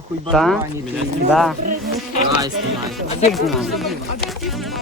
нахуй Та? барабані. Да. Ай. Всіх знаю.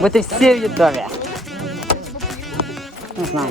Бо ти всі в Ютубі. Не знаю.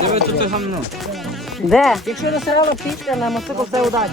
Диви тут і гамно. Де? Якщо насирала птичка на мотоцикл, це удача.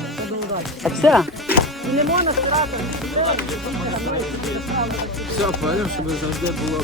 А все? Не можна стирати. Все, понял, щоб завжди було.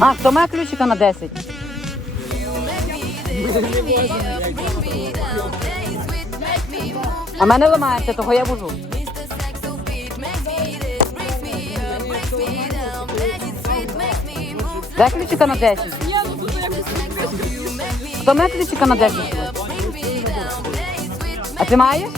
А, хто має ключика на 10? А мене ламається, того я вожу. Дай ключика на 10. Хто має ключика на 10? А ти маєш?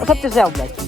А що ти взяв, блядь?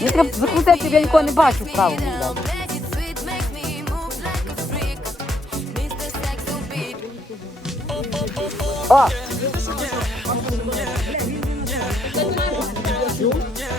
Мені треба закрутити, я нікого не бачу вправо, блядь. О,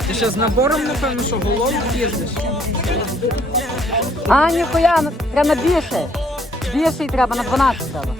Ти ще з набором, напевно, що голову їздиш? а ніхуя, на- треба на більше. Більше треба, на 12 треба.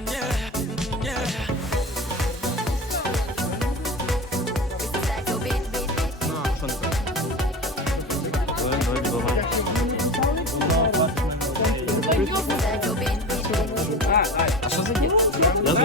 А що за дід? В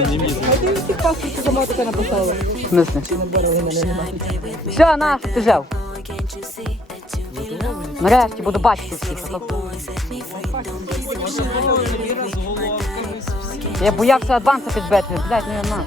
смислі? Все, на, ти взяв. Нарешті буду бачити всіх. Я боявся адванса підбити, блядь, ну я на.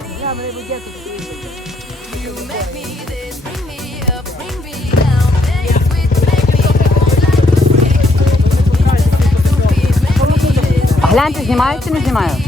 А гляньте, знімають чи не знімають?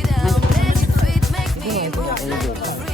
오고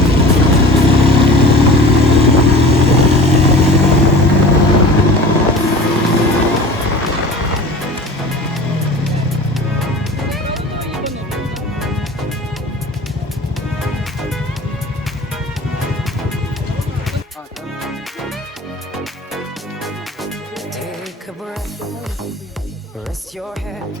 Your head,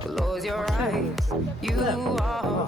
close your eyes. You are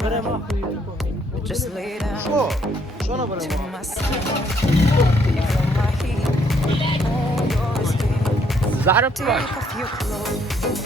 just lay down sure. Sure. to my side. You feel my heat your skin. Take off your clothes.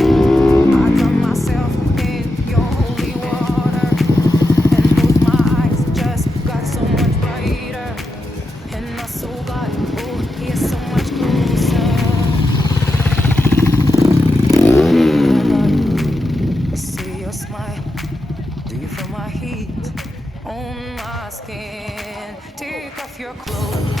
yok.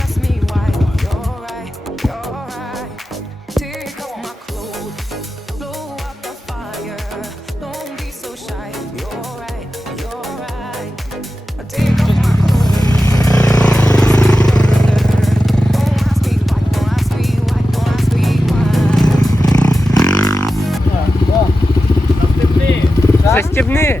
Why.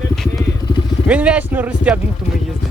Він вечно розстябнутому їздить.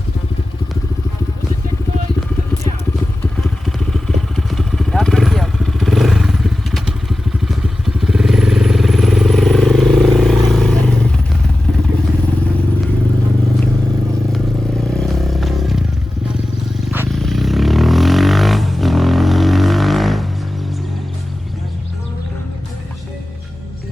Я хотів.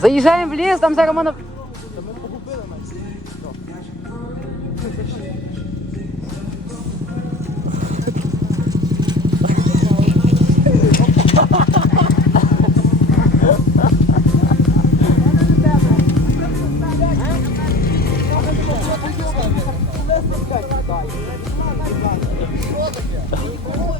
Заїжджаємо в ліс, там зараз можна...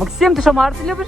Максим, ти що Марти любиш?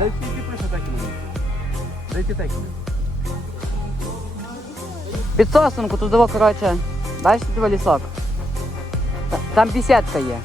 Дай тільки пише так Дайте так. Під сосенку тут диво, коротше. Бачите, диво лісок. Та- Там бісідка є.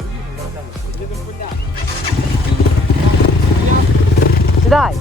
Сідай.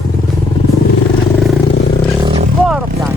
Скоро, блядь.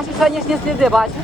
Наші сьогоднішні сліди, бачиш?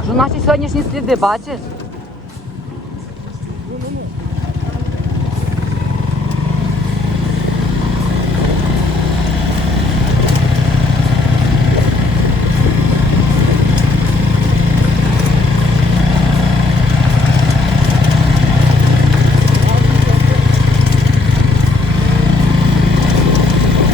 Кажу, наші сьогоднішні сліди, бачиш?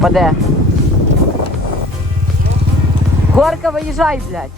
Паде. Горка, виїжджай, блядь.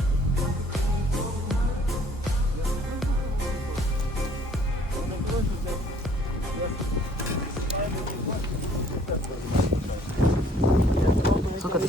Сука, ти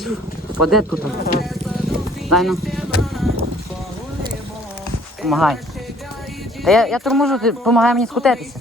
впаде тут. Дай ну. Помагай. Та я, я торможу, ти помагай мені скотитися.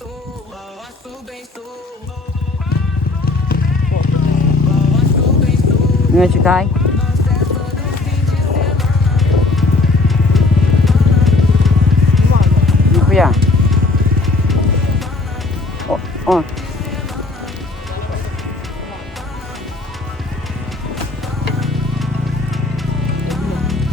Ну, чекай. Ніхуя.